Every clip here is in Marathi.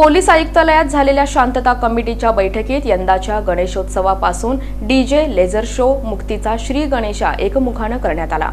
पोलीस आयुक्तालयात झालेल्या शांतता कमिटीच्या बैठकीत यंदाच्या गणेशोत्सवापासून डीजे लेझर शो मुक्तीचा श्री गणेशा एकमुखानं करण्यात आला.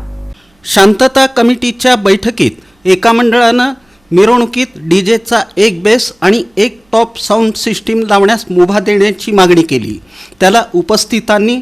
शांतता कमिटीच्या बैठकीत एका मंडळानं मिरवणुकीत डीजेचा एक बेस आणि एक टॉप साऊंड सिस्टीम लावण्यास मुभा देण्याची मागणी केली. त्याला उपस्थितांनी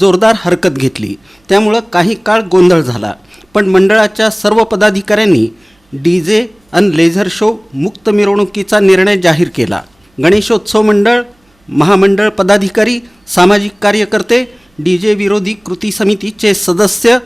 जोरदार हरकत घेतली. त्यामुळं काही काळ गोंधळ झाला. पण मंडळाच्या सर्व पदाधिकाऱ्यांनी डी जे आणि लेझर शो मुक्त मिरवणुकीचा निर्णय जाहीर केला. गणेशोत्सव मंडळ महामंडळ पदाधिकारी सामाजिक कार्यकर्ते डी जे विरोधी कृती समितीचे सदस्य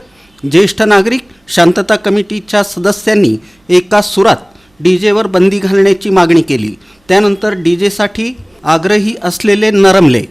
ज्येष्ठ नागरिक शांतता कमिटीच्या सदस्यांनी एका सुरात डी जेवर बंदी घालण्याची मागणी केली. त्यानंतर डी जेसाठी आग्रही असलेले नरमले.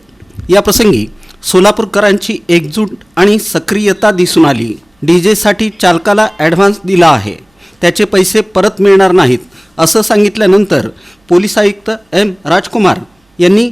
या प्रसंगी सोलापूरकरांची एकजूट आणि सक्रियता दिसून आली. डी जेसाठी चालकाला ॲडव्हान्स दिला आहे. त्याचे पैसे परत मिळणार नाहीत असं सांगितल्यानंतर पोलीस आयुक्त एम. राजकुमार यांनी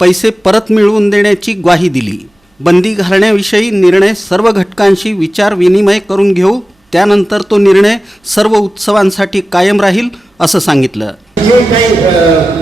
पैसे परत मिळवून देण्याची ग्वाही दिली. बंदी घालण्याविषयी निर्णय सर्व घटकांशी विचार विनिमय करून घेऊ त्यानंतर तो निर्णय सर्व उत्सवांसाठी कायम राहील असं सांगितलं. जे काही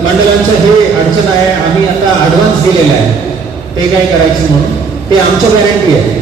मंडळांचं हे अडचण आहे आम्ही आता ॲडव्हान्स दिलेला आहे. ते काय करायचं म्हणून? ते आमचं गॅरंटी आहे.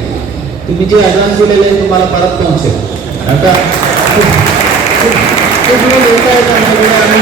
तुम्ही जे ॲडव्हान्स दिलेलं आहे तुम्हाला परत पोहोचेल. आता लोक आहेत आमच्याकडे आम्ही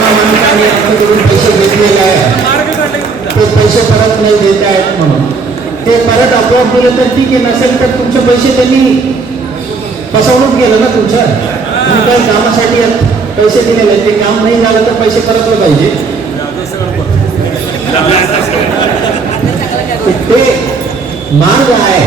म्हणून आम्ही पैसे घेतलेले आहे ते पैसे परत नाही देत आहेत म्हणून. ते परत आपोआप दिलं तर ठीक आहे नसेल तर तुमचे पैसे त्यांनी फसवणूक केलं ना तुमचं तुम्ही काही कामासाठी पैसे दिलेले आहेत, ते काम नाही झालं तर पैसे परतले पाहिजे. ते मार्ग आहे.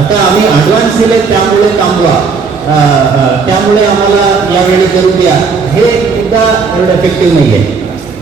आता आम्ही ॲडव्हान्स दिले त्यामुळे थांबवा. त्यामुळे आम्हाला यावेळी करू द्या. हे एकदा एवढं इफेक्टिव्ह नाही आहे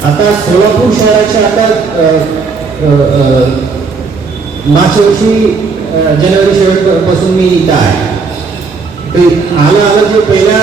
आता सोलापूर शहराच्या आता मागच्या वर्षी जानेवारी शेवटपासून मी इथं आहे. ते आलं आलं जे पहिल्या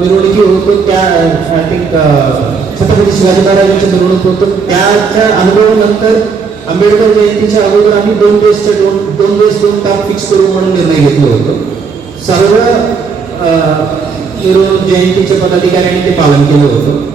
मिरवणुकी होतो त्या आय थिंक छत्रपती शिवाजी महाराजांची मिरवणूक होतो त्याच्या अनुभवानंतर आंबेडकर जयंतीच्या अगोदर आम्ही दोन दिवसचे दोन दोन दिवस दोन तास फिक्स करू म्हणून निर्णय घेतला होतो. सर्व मिरवणूक जयंतीचे पदाधिकाऱ्यांनी ते पालन केलं होतं.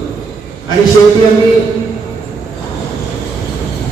आणि शेवटी आम्ही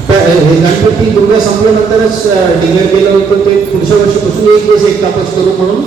गणपती दुर्गा संपल्यानंतरच डिक्लेअर केलं होतं. ते पुढच्या वर्षीपासून एक दिवस एक तापस करू म्हणून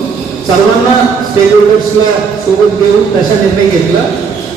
सर्वांना स्टेक होल्डर्सला सोबत घेऊन तसा निर्णय घेतला.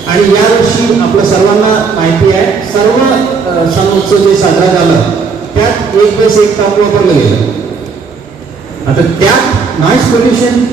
आणि यावर्षी आपल्या सर्वांना माहिती आहे सर्व अ, सण उत्सव जे साजरा झाला त्यात एक दिवस एक ताप वापरलं गेलं. आता त्यात नॉईस पोल्युशन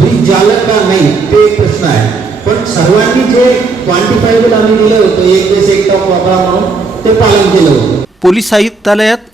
ब्रिज झालं का नाही ते एक प्रश्न आहे. पण सर्वांनी जे क्वांटिफायबल आम्ही दिलं होतं एक दिवस एक टॉप वापरा म्हणून ते पालन केलं होतं. पोलीस आयुक्तालयात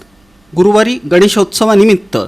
गुरुवारी गणेशोत्सवानिमित्त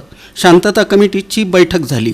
शांतता कमिटीची बैठक झाली.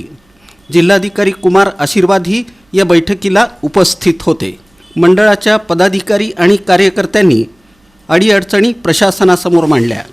जिल्हाधिकारी कुमार आशीर्वादही या बैठकीला उपस्थित होते. मंडळाच्या पदाधिकारी आणि कार्यकर्त्यांनी अडीअडचणी प्रशासनासमोर मांडल्या.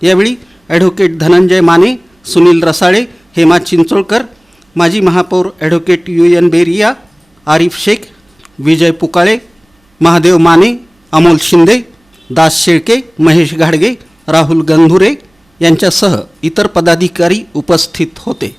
यावेळी ॲडव्होकेट धनंजय माने सुनील रसाळे हेमा चिंचोळकर माजी महापौर advocate U N Beriya Arif Shaikh Vijay Pukale Mahadev Mane Amol Shinde Das Shelke Mahesh घाडगे राहुल गंधुरे यांच्यासह इतर पदाधिकारी उपस्थित होते.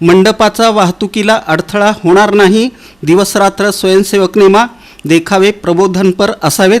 मंडपाचा वाहतुकीला अडथळा होणार नाही दिवसरात्र स्वयंसेवक नेमा देखावे प्रबोधनपर असावेत.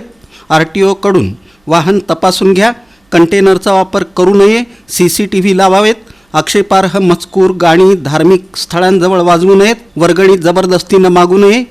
आर टी ओकडून वाहन तपासून घ्या कंटेनरचा वापर करू नये सी सी टी व्ही लावावेत आक्षेपार्ह मजकूर गाणी धार्मिक स्थळांजवळ वाजवू नयेत वर्गणी जबरदस्तीनं मागू नये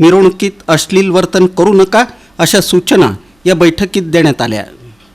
मिरवणुकीत अश्लील वर्तन करू नका अशा सूचना या बैठकीत देण्यात आल्या.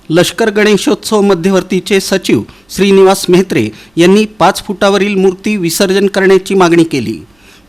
लष्कर गणेशोत्सव मध्यवर्तीचे सचिव श्रीनिवास मेहत्रे यांनी पाच फुटावरील मूर्ती विसर्जन करण्याची मागणी केली.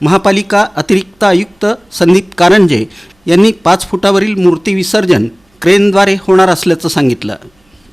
महापालिका अतिरिक्त आयुक्त संदीप कारंजे यांनी पाच फुटावरील मूर्ती विसर्जन क्रेनद्वारे होणार असल्याचं सांगितलं.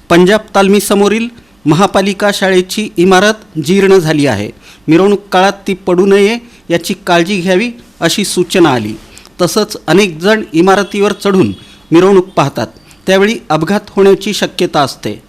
पंजाब तालमीसमोरील महापालिका शाळेची इमारत जीर्ण झाली आहे. मिरवणूक काळात ती पडू नये याची काळजी घ्यावी अशी सूचना आली. तसंच अनेक जण इमारतीवर चढून मिरवणूक पाहतात. त्यावेळी अपघात होण्याची शक्यता असते.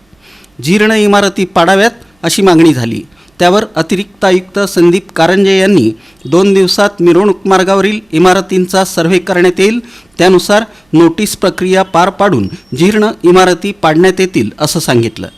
जीर्ण इमारती पाडाव्यात अशी मागणी झाली. त्यावर अतिरिक्त आयुक्त संदीप कारंजे यांनी दोन दिवसात मिरवणूक मार्गावरील इमारतींचा सर्व्हे करण्यात येईल. त्यानुसार नोटीस प्रक्रिया पार पाडून जीर्ण इमारती पाडण्यात येतील असं सांगितलं.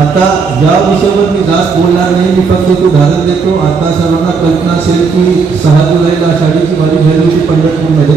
आता ज्या विषयावर मी जास्त बोलणार नाही. मी फक्त एक उदाहरण देतो. आता सर्वांना कल्पना असेल की सहा जुलैला आषाढीची माझी झाली होती पंढरपूरमध्ये.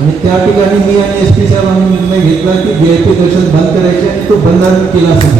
आणि त्या ठिकाणी मी आणि एस पी साहेबांनी निर्णय घेतला की व्ही आय पी दर्शन बंद करायचे आणि तो बंद केला असेल.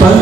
पण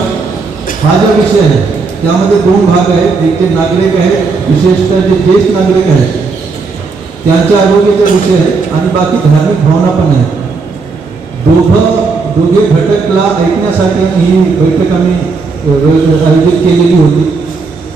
हा जो विषय आहे त्यामध्ये दोन भाग आहेत. एक जे नागरिक आहेत विशेषतः जे ज्येष्ठ नागरिक आहेत त्यांच्या आरोग्याचा विषय आहे आणि बाकी धार्मिक भावना पण आहेत. दोघं दोघे घटकला ऐकण्यासाठी ही बैठक आम्ही आयोजित केलेली होती.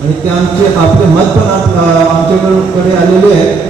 आणि ते आमचे आपले मत पण आमच्याकडे आलेले आहेत.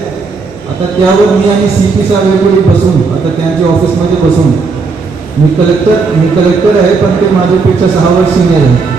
आता त्यावर मी आणि सी पी साहेब वेगवेगळी बसून आता त्यांच्या ऑफिसमध्ये बसून. मी कलेक्टर मी कलेक्टर आहे पण ते माझ्यापेक्षा सहा वर्ष सिनियर आहे.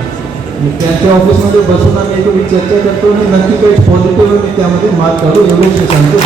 मी त्यांच्या ऑफिसमध्ये बसून आम्ही एवढी चर्चा करतो आणि नक्की काही पॉझिटिव्ह मी त्यामध्ये मात काढू एवढेच सांगतो.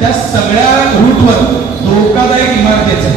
त्या सगळ्या रूटवर धोकादायक इमारतीचा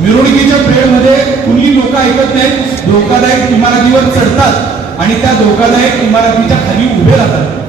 मिरवणुकीच्या पिरियडमध्ये कुणी लोक ऐकत नाहीत धोकादायक इमारतीवर चढतात आणि त्या धोकादायक इमारतीच्या खाली उभे राहतात.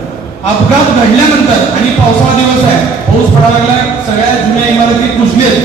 अपघात घडल्यानंतर आणि पावसाळा दिवस आहे पाऊस पडायला लागला सगळ्या जुन्या इमारती कुजलेत.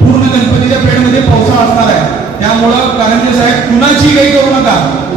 पूर्ण गणपतीच्या पिरियडमध्ये पावसाळा असणार आहे. त्यामुळं कारंजे साहेब कुणाची काही करू नका.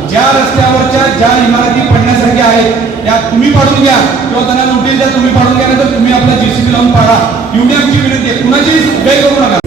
ज्या रस्त्यावरच्या ज्या इमारती पडण्यासारख्या आहेत त्या तुम्ही पाडून घ्या. किंवा त्यांना नोटीस द्या तुम्ही पाडून घ्या तर तुम्ही आपला जेसीबी लावून पाडा. एवढी आमची विनंती आहे. कुणाची काही करू नका.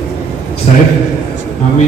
साहेब आम्ही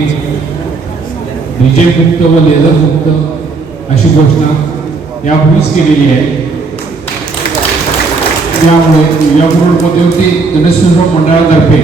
डीजे मुक्त व लेझर मुक्त अशी घोषणा यापूर्वीच केलेली आहे. त्यामुळे विजापूर मध्यवर्ती गणेशोत्सव मंडळातर्फे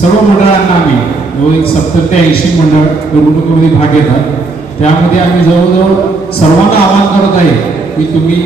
सर्व मंडळांना आम्ही जवळ सत्तर ते ऐंशी मंडळ मिरवणुकीमध्ये भाग घेतात. त्यामध्ये आम्ही जवळजवळ सर्वांना आवाहन करत आहे की तुम्ही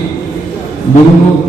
मिरवणूक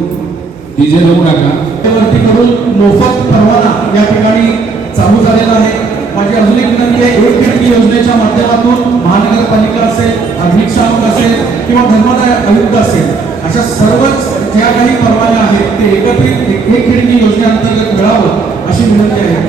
डीजे लावू नका वरतीकडून मोफत परवाना या ठिकाणी चालू झालेला आहे. माझी अजून एक विनंती आहे एक खिडकी योजनेच्या माध्यमातून महानगरपालिका असेल अग्निशामक असेल किंवा धर्मदाय आयुक्त असेल अशा सर्वच ज्या काही परवान्या आहेत ते एकत्रित एक खिडकी योजनेअंतर्गत मिळावं अशी विनंती आहे.